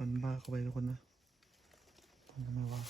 ฟันบ้าเข้าไปทุกคนนะทำไมวะ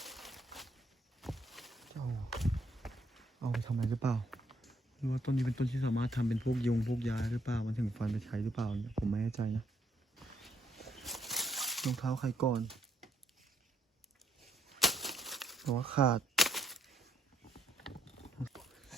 จะเอาเอาไปทำอะไรหรือเปล่าหรือว่าต้นนี้เป็นต้นที่สามารถทำเป็นพวกยงพวกยาหรือเปล่ามันถึงฟันไปใช้หรือเปล่าเนี่ยผมไม่แน่ใจนะรองเท้าใครก่อนแต่ว่าขาด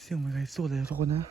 เสียงมันไรสวดเลยทุกคนนะ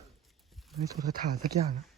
ไม่สวดคาถาสักอย่างนะ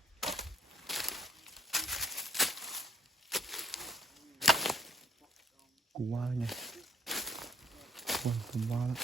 กูว่าไงคนผมว่าแล้ว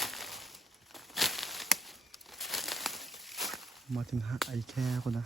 มาถึงหาไอแค่คนนะ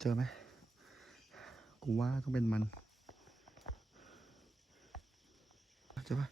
เจอไหมกูว่าต้องเป็นมันเจอปะ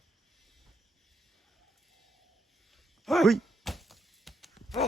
เฮ้ย ส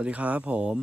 วัสดีครับผม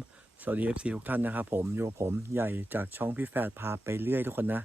สวัสดี FC ทุกท่านนะครับผมอยู่กับผมใหญ่จากช่องพี่แฝดพาไปเรื่อยทุกคนนะ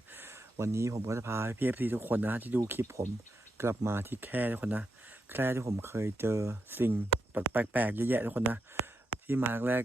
วันนี้ผมก็จะพาพี่ FC ทุกคนนะที่ดูคลิปผมกลับมาที่แค่ทุกคนนะ แค่ที่ผมเคยเจอสิ่งแปลกๆเยอะแยะทุกคนนะ ที่มาแรก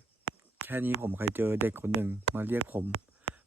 แค่นี้ผมเคยเจอเด็กคนหนึ่งมาเรียกผม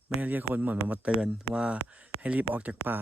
ไม่เรียกคนเหมือนมันมาเตือนว่าให้รีบออกจากป่า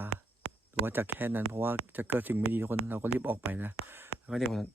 หรือว่าจากแค่นั้นเพราะว่าจะเกิดสิ่งไม่ดีทุกคนเราก็รีบออกไปนะแล้วก็เด็กคนนั้น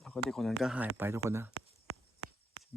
แล้วก็เด็กคนนั้นก็หายไปทุกคนนะ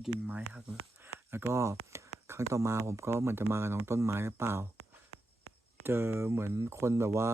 กิ่งไม้หักเลยแล้วก็ครั้งต่อมาผมก็เหมือนจะมากับน้องต้นไม้หรือเปล่า เจอเหมือนคนแบบว่า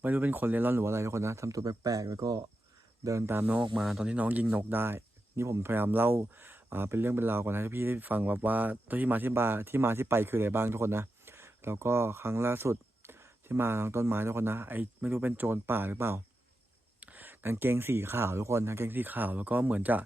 ไม่รู้เป็นคนเล่นร่อนหรือว่าอะไรทุกคนนะทำตัวแปลกๆแล้วก็เดินตามน้องออกมาตอนที่น้องยิงนกได้ นี่ผมพยายามเล่าอ่าเป็นเรื่องเป็นราวก่อนนะให้พี่ได้ฟังแบบว่าตัวที่มาที่บาที่มาที่ไปคืออะไรบ้างทุกคนนะแล้วก็ครั้งล่าสุดที่มาทางต้นไม้ทุกคนนะไอไม่รู้เป็นโจรป่าหรือเปล่ากางเกงสีขาวทุกคนกางเกงสีขาวแล้วก็เหมือนจะ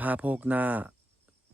ผ้าโพกหน้า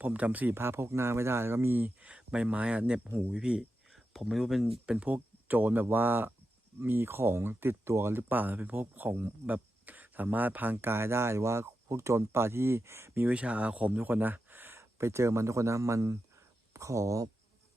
ผมจำสีผ้าโพกหน้าไม่ได้แล้วก็มีใบไม้อะเน็บหูพี่ ผมไม่รู้เป็นเป็นพวกโจรแบบว่ามีของติดตัวกันหรือเปล่าเป็นพวกของแบบสามารถพรางกายได้หรือว่าพวกโจรป่าที่มีวิชาอาคมทุกคนนะ ไปเจอมันทุกคนนะ มันขอ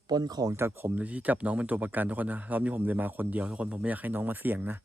ป้นของจากผมโดยที่จับน้องเป็นตัวประกันทุกคนนะรอบนี้ผมเลยมาคนเดียวทุกคนผมไม่อยากให้น้องมาเสี่ยงนะ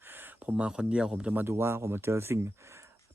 ผมมาคนเดียวผมจะมาดูว่าผมมาเจอสิ่ง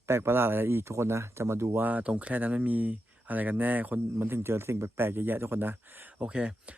แปลกประหลาดอะไรอีกทุกคนนะ จะมาดูว่าตรงแค่นั้นมันมีอะไรกันแน่ คนมันถึงเจอสิ่งแปลกๆเยอะแยะทุกคนนะ โอเค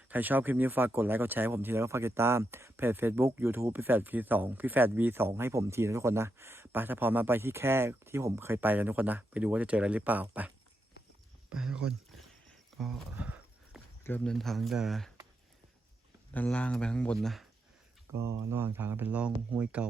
ใครชอบคลิปนี้ฝากกดไลค์ กดแชร์ให้ผมทีแล้วก็ฝากติดตาม เพจ Facebook YouTube พี่แฟด V2 พี่แฟด V2 ให้ผมทีนะทุกคนนะไปถ้าพร้อมมาไปที่แค่ที่ผมเคยไปกันทุกคนนะ ไปดูว่าจะเจออะไรหรือเปล่า ไป ไปทุกคน ก็เริ่มเดินทางแต่ด้านล่างไปข้างบนนะ ก็ระหว่างทางเป็นร่องห้วยเก่า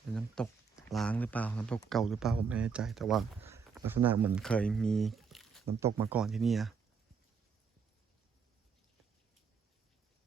เป็นน้ำตก ล้างหรือเปล่าน้ำตกเก่าหรือเปล่าผมไม่แน่ใจแต่ว่า ลักษณะเหมือนเคยมีน้ำตกมาก่อนที่นี่นะ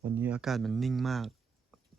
วันนี้อากาศมันนิ่งมาก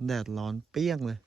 แดดร้อนเปรี้ยงเลย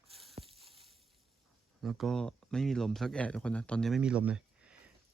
แล้วก็ไม่มีลมสักแอะทุกคนนะ ตอนนี้ไม่มีลมเลย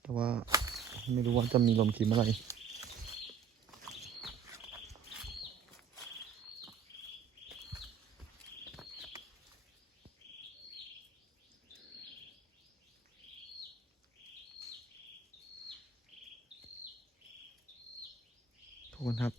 แต่ว่าไม่รู้ว่าจะมีลมกี่เมื่อไหร่ทุกคนครับ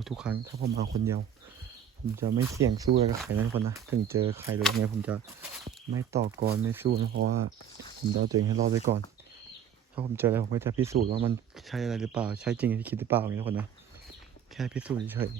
อย่างที่เคยบอกทุกครั้ง ถ้าผมมาคนเดียว ผมจะไม่เสี่ยงสู้อะไรกับใครนะทุกคนนะ ถึงเจอใครหรือยังไงผมจะไม่ต่อกรไม่สู้นะเพราะว่าผมจะเอาตัวเองให้รอดไว้ก่อน ถ้าผมเจออะไรผมก็จะพิสูจน์ว่ามันใช่อะไรหรือเปล่า ใช่จริงอย่างที่คิดหรือเปล่าอย่างนี้ทุกคนนะ แค่พิสูจน์เฉย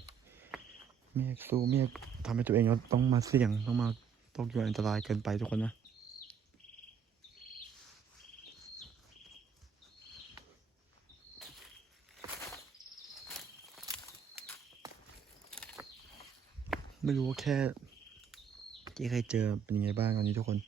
ๆไม่อยากสู้ไม่อยากทำให้ตัวเองต้องมาเสี่ยงต้องมาตกอยู่ในอันตรายเกินไปทุกคนนะ ไม่รู้ว่าแค่ที่เคยเจอเป็นยังไงบ้างตอนนี้ทุกคน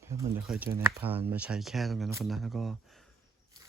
แค่เหมือนจะเคยเจอในพานมาใช้แค่ตรงนั้นทุกคนนะแล้วก็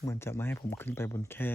เหมือนจะไม่ให้ผมขึ้นไปบนแค่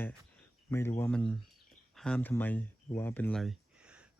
ไม่รู้ว่ามันห้ามทำไมหรือว่าเป็นไร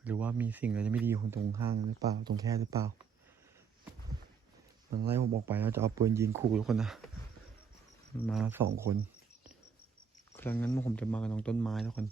หรือว่ามีสิ่งอะไรไม่ดีอยู่ตรงห้างหรือเปล่าตรงแค่หรือเปล่า มันไล่ผมออกไปแล้วจะเอาปืนยิงขู่ทุกคนนะมาสองคน ครั้งนั้นผมจะมากับน้องต้นไม้ทุกคน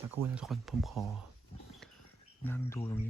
สักูนะทุกคนผมขอ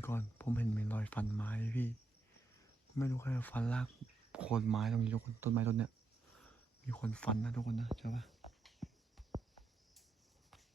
ก่อน ผมเห็นมีรอยฟันไม้พี่ ไม่รู้ใครเอาฟันลากโคนไม้ตรงนี้ทุกคนต้นไม้ต้นเนี้ย มีคนฟันนะทุกคนนะใช่ปะ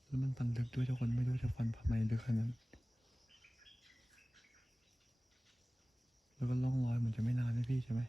แล้วมันฟันลึกด้วยทุกคนไม่รู้จะฟันทำไมลึกขนาดนั้น แล้วก็ล่องรอยเหมือนจะไม่นานนะพี่ใช่ไหม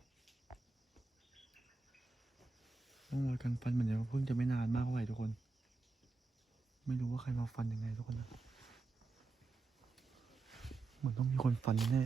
ล่องรอยการฟันเหมือนจะเพิ่งจะไม่นานมากเท่าไหร่ทุกคน ไม่รู้ว่าใครมาฟันยังไงทุกคนนะ เหมือนต้องมีคนฟันแน่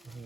โอ้โห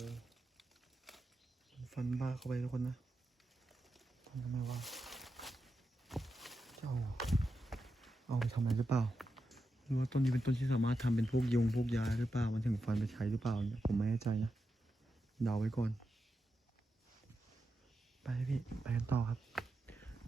ฟันบ้าเข้าไปทุกคนนะฟันทำไมวะจะเอาเอาไปทำอะไรหรือเปล่าหรือว่าต้นนี้เป็นต้นที่สามารถทำเป็นพวกยงพวกยาหรือเปล่า มันถึงฟันไปใช้หรือเปล่าเนี่ยผมไม่แน่ใจนะเดาไว้ก่อน ไปพี่ ไปกันต่อครับ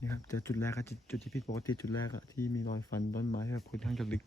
นี่ครับจอจุดแรกอะจุดจุดที่ผิดปกติจุดแรกอะที่มีรอยฟันต้นไม้ที่แบบค่อนข้างจะลึก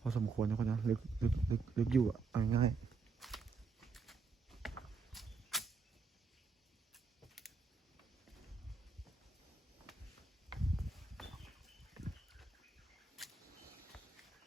พอสมควรนะคนนะลึกลึกลึกลึกอยู่อะเอาง่าย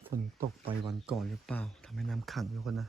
ฝนตกไปวันก่อนหรือเปล่าทำให้น้ำขังทุกคนนะ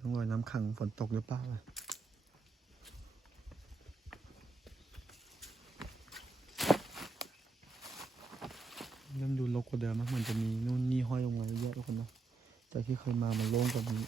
ต้องรอยน้ำขังฝนตกหรือเปล่าล่ะ เริ่มดูรกกว่าเดิมนะเหมือนจะมีนู่นนี่ห้อยลงมาเยอะทุกคนนะจากที่เคยมามันโล่งกว่านี้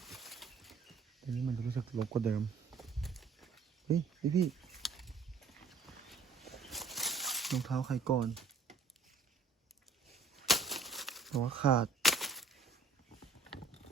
แต่นี้มันจะรู้สึกรกก ว่าเดิมเฮ้ยพี่พี่รองเท้าใครก่อนแต่ว่าขาด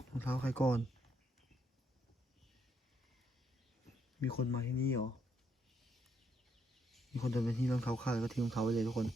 รองเท้าใครก่อน มีคนมาที่นี่เหรอ มีคนเดินไปที่รองเท้าขาดแล้วก็ทิ้งรองเท้าไว้เลยทุกคน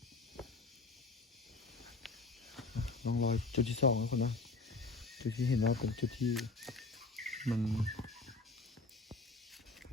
ลองรอยจุดที่สองนะคนนะ จุดที่เห็นว่าเป็นจุดที่มัน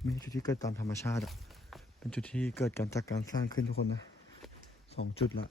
ไม่ใช่จุดที่เกิดตามธรรมชาติอะ เป็นจุดที่เกิดการจากการสร้างขึ้นทุกคนนะสองจุดละ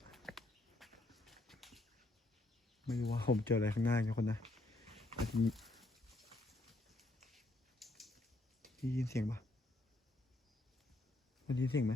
ไม่รู้ว่าผมเจออะไรข้างหน้าทุกคนนะได้ยินเสียงปะได้ยินเสียงไหม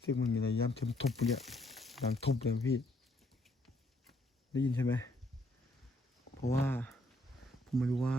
เสียงมันมีอะไรย่ำเทิมทุบเนี่ยดังทุบเลยพี่ ได้ยินใช่ไหม เพราะว่า ผมไม่รู้ว่า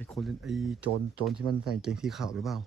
ไอ้คนเล่นไอ้โจรโจรที่มันใส่เกงสีขาวหรือเปล่า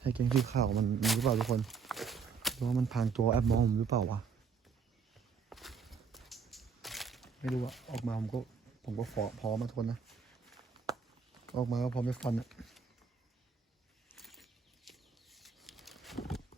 ใส่เกงสีขาวมันมีหรือเปล่าทุกคนหรือว่ามันพรางตัวแอบมองผมหรือเปล่าวะไม่รู้อะออกมาผมก็ผมก็ฟอพร้อมมาทุกคนนะออกมาก็พร้อมไปฟันอะ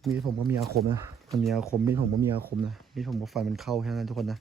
มีผมก็มีอาคมนะมันมีอาคมมีผมก็มีอาคมนะมีผมก็ฟันมันเข้าแค่นั้นทุกคนนะ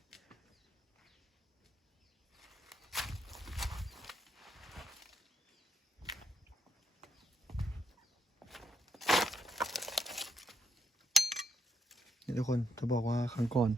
คนจะบอกว่าครั้งก่อน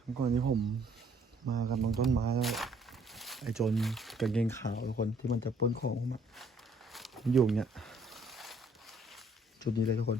ครั้งก่อนที่ผมมากับน้องต้นไม้แล้ว ไอ้โจรกางเกงขาวทุกคนที่มันจะปล้นของผมอะมันอยู่เนี้ยจุดนี้เลยทุกคน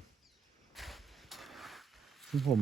ที่ผม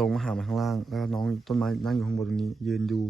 ลงมาหามาข้างล่าง แล้วก็น้องต้นไม้นั่งอยู่ข้างบนตรงนี้ ยืนดู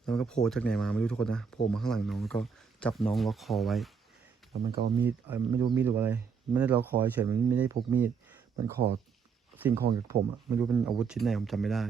แล้วมันก็โผล่จากไหนมาไม่รู้ทุกคนนะโผล่มาข้างหลังน้องแล้วก็จับน้องล็อกคอไว้ แล้วมันก็เอามีดเอ่อไม่รู้มีดหรืออะไร ไม่ได้ล็อกคอเฉยมันไม่ได้พกมีด มันขอ สิ่งของจากผมอะไม่รู้เป็นอาวุธชิ้นไหนผมจำไม่ได้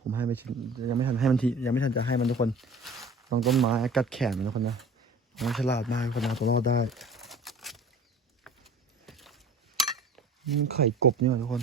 ผมให้ไปชิ้นยังไม่ทันให้มันทียังไม่ทันจะให้มันทุกคนน้องต้นไม้กัดแขนมันทุกคนนะน้องฉลาดมากทุกคนเอาตัวรอดได้มันไข่กบนี่หว่าทุกคน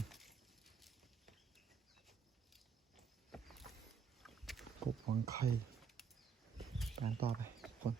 กบวางไข่แปลนต่อไปทุกคน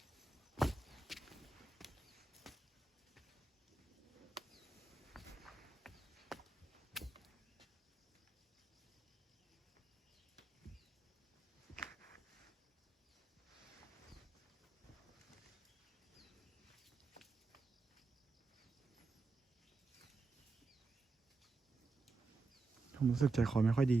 ผมรู้สึกใจคอไม่ค่อยดี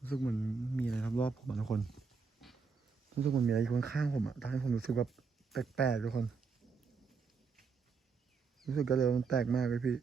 รู้สึกเหมือนมีอะไรรอบๆผมทุกคน รู้สึกเหมันมีอะไรอยู่ข้างๆผมอะทำให้ผมรู้สึกแบบแปลกๆทุกคน รู้สึกก็เลยมันแปลกมากเลยพี่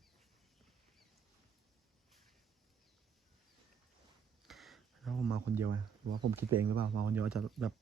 แล้วมาคนเดียวไงหรือว่าผมคิดไปเองหรือเปล่า มาคนเดียวอาจจะแบบ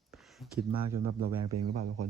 คิดมากจนแบบระแวงไปเองหรือเปล่าทุกคน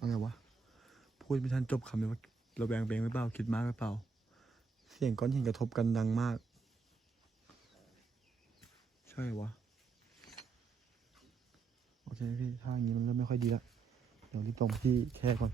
อะไรวะ พูดไม่ทันจบคำเลยว่าเราแบงเบงหรือเปล่า คิดมากหรือเปล่า เสียงก้อนหินกระทบกันดังมาก ใช่วะ โอเคพี่ถ้าอย่างนี้มันเริ่มไม่ค่อยดีละเดี๋ยวรีบลงที่แค่ก่อน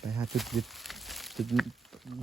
ไปหาจุดยึดจุด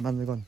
มันไปก่อน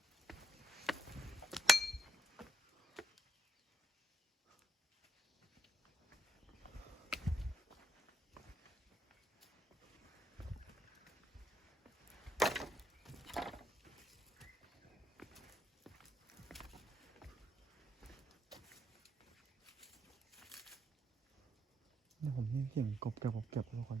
ผมนี่เสียงกบเก็บกบเก็บทุกคน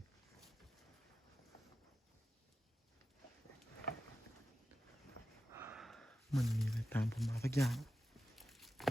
มันมีอะไรตามผมมาสักอย่าง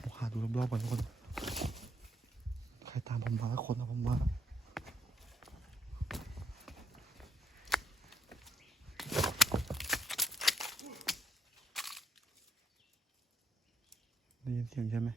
ผมหาดูรอบๆก่อนทุกคน ใครตามผมมาสักคนนะผมว่า ได้ยินเสียงใช่ไหม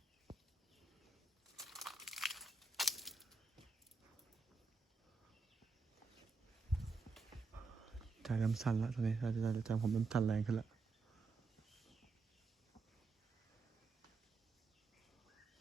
ใจเริ่มสั่นแล้วตอนนี้ใจใจใจผมเริ่มสั่นแรงขึ้นแล้ว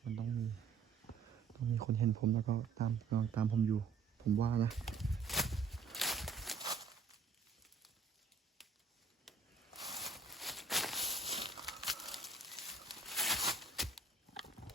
มันต้องมีต้องมีคนเห็นผมแล้วก็ตามกำลังตามผมอยู่ ผมว่านะ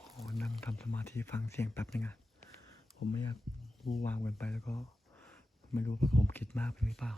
ขอนั่งทำสมาธิฟังเสียงแป๊บนึงอะผมไม่อยากวู่วามเกินไปแล้วก็ไม่รู้ว่าผมคิดมากไปหรือเปล่า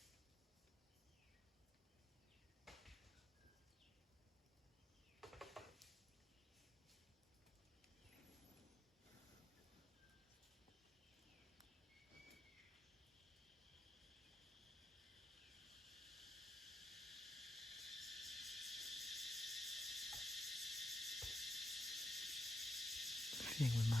เสียงมันมา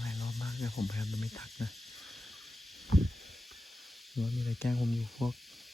หลายรอบมากเลยผมพยายามจะไม่ทักนะหรือว่ามีอะไรแกล้งผมอยู่พวก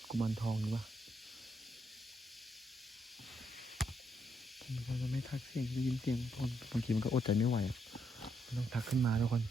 กุมารทองหรือเปล่าผมพยายามจะไม่ทักเสียงได้ยินเสียงทุกคนบางทีมันก็อดใจไม่ไหวอะมันต้องทักขึ้นมาทุกคน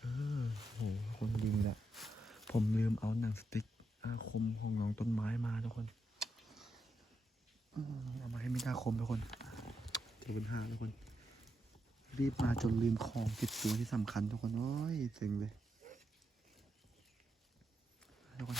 เออโหคนดีแหละ ผมลืมเอาหนังสติ๊กอาคมของน้องต้นไม้มาทุกคน อืมเอามาให้มิดาคมทุกคนเจอปัญ หาทุกคน รีบมาจนลืมของติดตัวที่สำคัญทุกคนโอ้ยเซ็งเลยทุกคน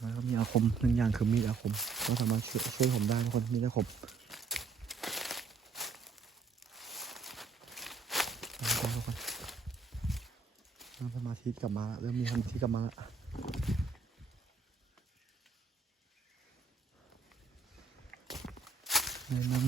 แล้วก็มีอาคมหนึ่งอย่างคือมีดอาคมก็สามารถช่วยช่วยผมได้ทุกคนมีดอาคมทุกคนเริ่มสมาธิกลับมาละเริ่มมีสมาธิกลับมาละเลยนั่ง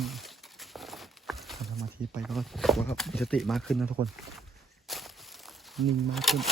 ทำสมาธิไปก็ว่าครับมี สติมากขึ้นนะทุกคน นิ่งมากขึ้น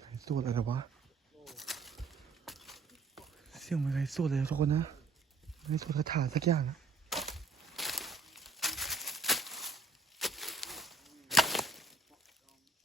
ใครสวดอะไรวะ เสียงมันใครสวดเลยทุกคนนะ ไม่สวดคาถาสักอย่างอะ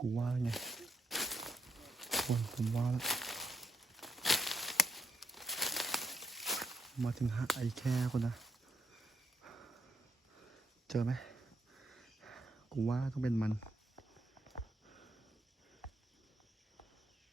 กูว่าไงคนผมว่าแล้วมาถึงหาไอแค่คนนะ เจอไหมกูว่าต้องเป็นมัน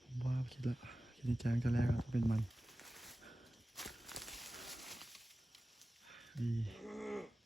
ผมว่าคิดแล้วคิดในใจตั้งแต่แรกต้องเป็นมันไอ้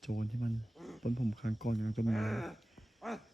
โจรที่มันปล้นผมครั้งก่อนอย่างต้นม้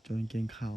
โจรกางเกงขาว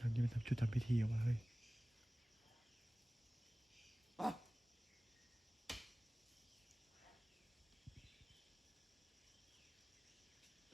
ช่างที่มันทำชุดทำพิธีออกมาเฮ้ย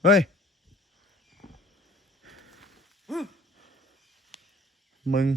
เฮ้ย มึง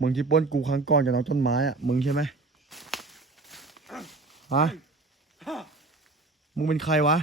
มึงที่ป้นกูครั้งก่อนจะบนองต้นไม้อะมึงใช่ไหมฮะ มึงเป็นใครวะ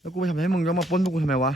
แล้วกูไปทำอะไรให้มึงแล้วมาปล้นพวกกูทำไมวะ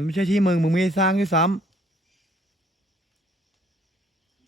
มันไม่ใช่ที่มึง มึงไม่ได้สร้างด้วยซ้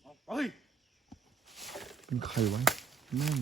ออกไปำเป็นใครวะแม่ง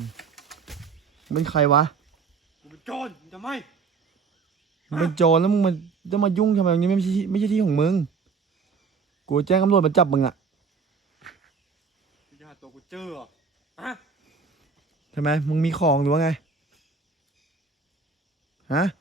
มึงเป็นใครวะกูเป็นโจรมึงจะไม่มึงเป็นโจรแล้วมึงมันจะมายุ่งทำไมตรงนี้ไม่ใช่ที่ไม่ใช่ที่ของมึง กูแจ้งตำรวจมาจับมึงอะกูจะหาตัวกูเจอเหรอฮะทำไมมึงมีของหรือว่าไง ฮะอย่ามายุ่ง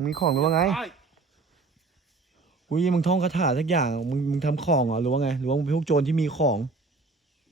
มึงมีของหรือว่าไงตายอุ้ยมึงท่องคาถาสักอย่าง มึงมึงทำของเหรอหรือว่าไง หรือว่ามึงเป็นพวกโจรที่มีของ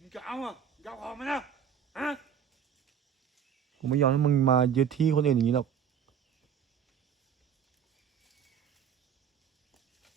มึงจะเอาอะมึงจะเอาของไหมนะฮะกูไม่ยอมให้มึงมายึดที่คนอื่นอย่างนี้หรอก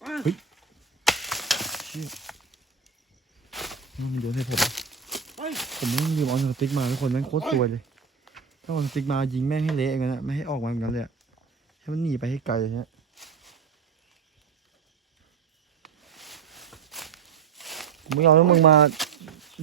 ฮะเฮ้ยเชี่ยมันโยนให้ผม เฮ้ยผมไม่ลืมเอาหนังสติ๊กมาทุกคนแม่งโคตรสวยเลย ถ้าเอาหนังสติ๊กมายิงแม่งให้เละอย่างนั้นอะไม่ให้ออกมาอย่างนั้นเลยอะให้ มันหนีไปให้ไกลอย่างเงี้ยผมไม่ยอมให้มึงมา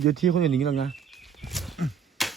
ยึดที่คนอื่นอย่างนี้หรอกนะ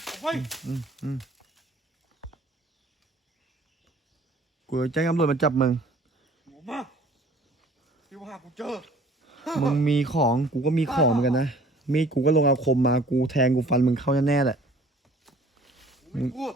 ออกไปอืมอืมกูจะแจ้งตำรวจมาจับมึงออกมาที่ว่าหากูเจอ มึงมีของกูก็มีของเหมือนกันนะ มีดกูก็ลงอาคมมา กูแทงกูฟันมึงเข้าแน่ๆแหละ กูไม่กลัว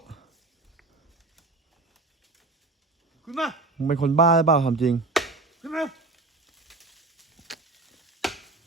ขึ้นมา มึงเป็นคนบ้าหรือเปล่าทำจริงขึ้นมา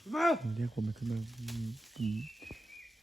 ขึ้นมาเรียกคนมาขึ้นมาอืมอืม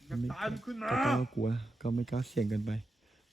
อยากตายมึงขึ้นมา ก็กล้ากลัว ก็ไม่กล้าเสี่ยงเกันไป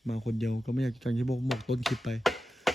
มาคนเดียวก็ไม่อยากจะจังที่บอกบอกต้นคลิปไป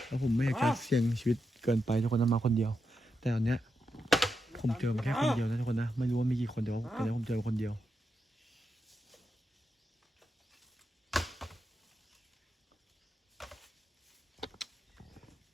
แล้วผมไม่อยากจะเสี่ยงชีวิตเกินไปทุกคนนะมาคนเดียว แต่อันเนี้ยผมเจอมาแค่คนเดียวนะทุกคนนะ ไม่รู้ว่ามีกี่คนเดียวแต่เนี้ยผมเจอคนเดียว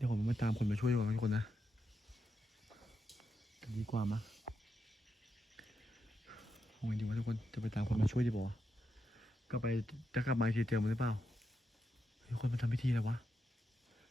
ดี๋ยวผมมาตามคนมาช่วยดีกว่าทุกคนนะดีกว่ามะเอาไงดีวะทุกคนจะไปตามคนมาช่วยดีป่าวะก็ไปจะกลับมาทีเจอมันหรือเปล่าทุกคนมันทำพิธีแล้ววะ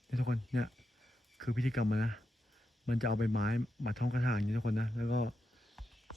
เนี่ยทุกคนเนี่ยคือพิธีกรรมมันนะ มันจะเอาใบไม้มาท่องคาถาอย่างนี้ทุกคนนะ แล้วก็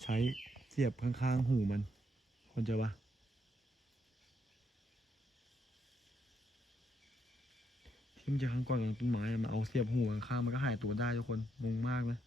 ใช้เสียบข้างๆหูมัน คนเจอปะ ที่มันจะข้างก่อนของต้นไม้มาเอาเสียบหูข้างมันก็หายตัวได้ทุกคนงงมากนะ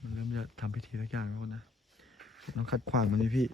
มันเริ่มจะทำพิธีสักอย่างแล้วนนะต้องขัดขวางมันนี่พี่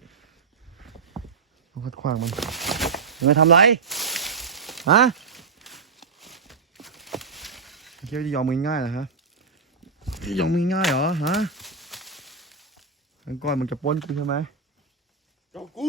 ต้องขัดขวางมัน มึงมาทำไรฮะคิดว่าจะยอมมึงง่ายเหรอฮะจะยอมมึงง่ายเหรอฮะครั้งก่อนมึงจะปล้นกูใช่ไหมเจ้ากู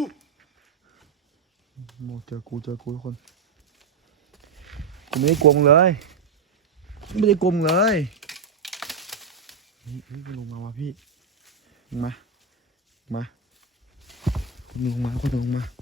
โมเจอกูเจอกูทุกคนกูไม่ได้กลัวมึงเลยกูไม่ได้กลัวมึงเลยเฮ้ยเฮ้ยกูลงมาวะพี่ลงมามาคนหนึ่งลงมาคนหนึ่งลงมาเฮ้ย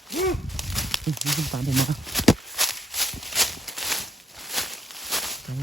เฮ้ย คุณตามผมมาตามผ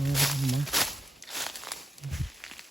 มมา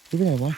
เฮ้ยไปไหนวะ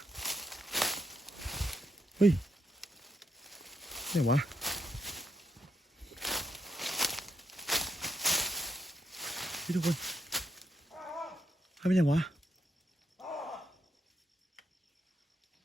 เฮ้ยไหนวะพี่ทุกคนหายไปไหนวะ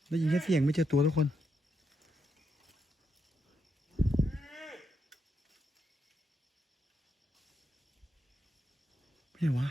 ได้ยินแค่เสียงไม่เจอตัวทุกคน ไปไหนวะ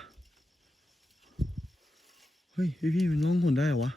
เฮ้ยพี่พี่มันร้องหนได้เหรอวะ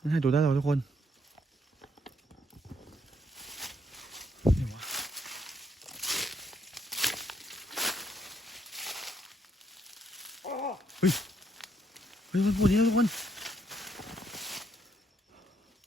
มันหายตัวได้เหรอทุกคนไหนวะอ้อเฮ้ยมันโผล่แล้วทุกคน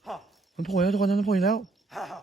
ฮ่ามันโผล่แล้วทุกคน มันโผล่แล้วฮ่าฮ่า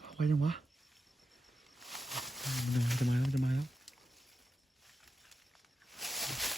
เอาไปยังวะมันจะมาแล้วมันจะมาแล้ว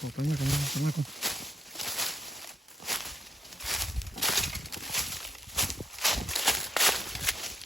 ออกไปมาก่อนไปมาก่อน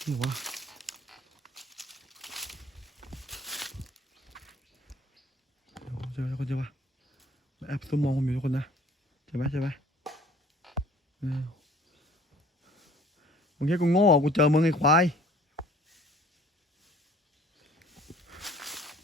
นี่วะ เจอทุกคนเจอปะแอบซุ่มมองผมอยู่ทุกคนนะใช่ไหมใช่ไหมเออมึงแค่กูโง่กูเจอมึงไอ้ควาย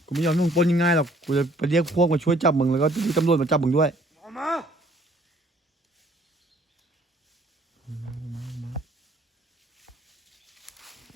กูไม่ยอมให้มึงปล้นง่ายๆหรอกกูจะไปเรียกพวกมาช่วยจับมึงแล้วก็ที่ตำรวจมาจับมึงด้วย ออกมา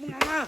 มึงออกมา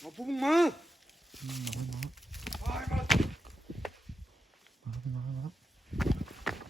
เอาพวกมึงมาไปมา มาแล้วมาแล้วมาแล้ว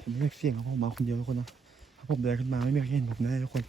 ผมไม่ได้เสียงของผมมา คนเดียวทุกคนนะถ้าผมเดินขึ้นมาไม่มีใครเห็นผมแน่ทุกคน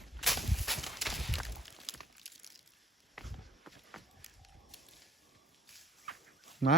มา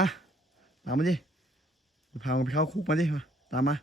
ตามมาดิเดี๋ยวพามันไปเข้าคุกมาดิมาตามมา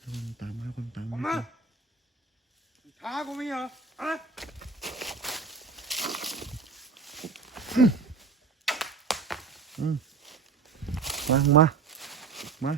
ทุกคนตามมาทุกคนตามออกมามาท้ากูไม่เหรออะมามามา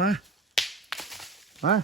มา มา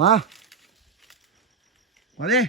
มามาดิ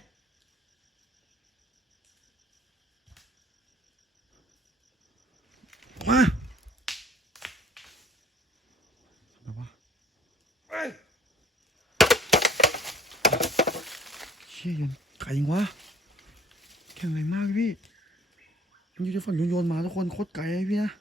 มาทำไมวะเฮ้ย ยยนไก่ยังวะแข็งแรงมากพี่มันอยู่ที่ฝั่งโยนโยนมาทุกคนโคตรไกลพี่นะ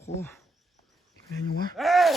โคแข็งแรงยังวะเฮ้ย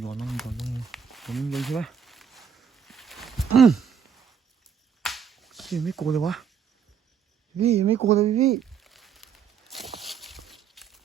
โยนบ้างโยนบ้างโยนบ้างโยนใช่ปะอืมเชี่ยไม่กลัวเลยวะพี่ไม่กลัวเลยพี่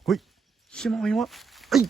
เฮ้ยชี่ยมองเองวะเอ้ย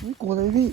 ไม่กลัวเลยพี่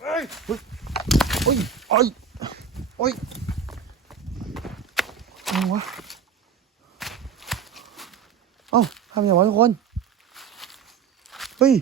เฮ้ ยโอ้ยโอ้ยโอ้ยอะไรวะเอ้าทำยังไงวะทุกคน เฮ้ย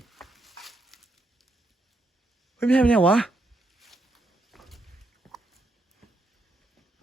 เฮ้ยไม่ใช่ไปไหนวะ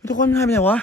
ทุกคนไม่ใช่ไปไหนวะ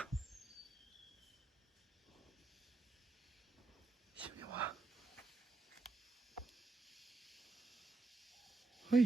เฮ้ย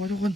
วะทุกคน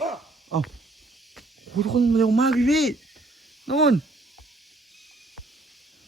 มาโอ้โหทุกคนมันเร็วมากพี่พี่นู่น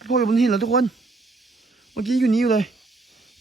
พ่ออยู่บนหินแล้วทุกคน เมื่อกี้อยู่นี่อยู่เลย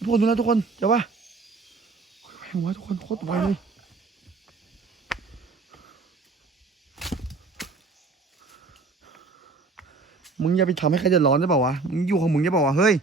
พ่อดูนะทุกคนเจ้าปะโอ้ยแรงวะทุกคนโคตรไวเลยมึงอย่าไปทำให้ใครเดือดร้อนได้เปล่าวะ มึงอยู่ของมึงได้เปล่าวะ เฮ้ย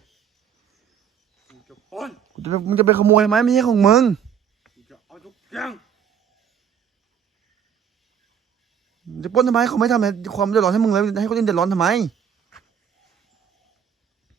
กูจะปล้น กูจะไป มึงจะไปขโมยทำไมไม่ใช่ของมึงกูจะเอาทุกอย่างมึงจะปล้นทำไมเขาไม่ทำให้ความเดือดร้อนให้มึงเลยให้คนอื่นเดือดร้อนทำไม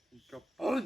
กูจะปล้น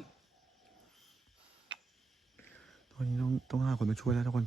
ตอนนี้ต้องต้องหาคนมาช่วยแล้วทุกคน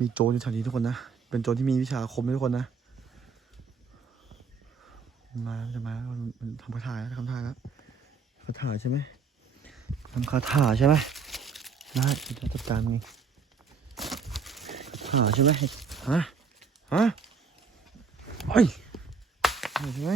มีโจรอยู่แถวนี้ทุกคนนะ เป็นโจรที่มีวิชาอาคมด้วยทุกคนนะมันมาแล้วมันจะมาแล้วมันมันทำคาถาแล้วทำคาถาแล้วคาถาใช่ไหมทำคาถาใช่ไหม ได้เดี๋ยวจะจัดการมึงเองคาใช่ไหมฮะฮะเฮ้ยเอาใช่ไหม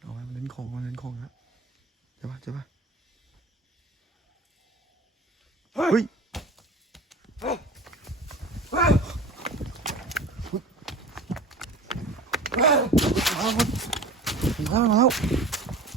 เอาไว้มันเล่นของมันเล่นของแล้วเจ๊ปะเจ๊ปะเฮ้ยเฮ้ยเฮ้ยเฮ้ยมาแล้วมาแล้วมาแล้ว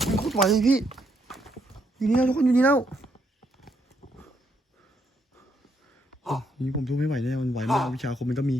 มันโคตรไหวเลยพี่ อยู่นี่แล้วทุกคนอยู่นี่แล้วโอ้นี่ผมสู้ไม่ไหวแน่มันไหวมากวิชาอาคมมันก็มี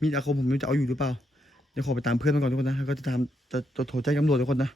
มีดอาคมผมไม่รู้จะเอาอยู่หรือเปล่า เดี๋ยวขอไปตามเพื่อนมันก่อนทุกคนนะแล้วก็จะตามจะจะโทรแจ้งตำรวจทุกคนนะ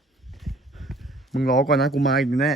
มึงรอก่อนนะกูมาอีกแน่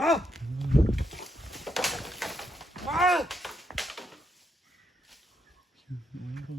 มา มา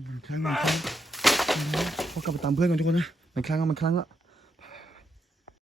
มันคลั่งมันคลั่งเขากลับไปตามเพื่อนก่อนทุกคนนะ มันคลั่งแล้วมันคลั่งแล้ว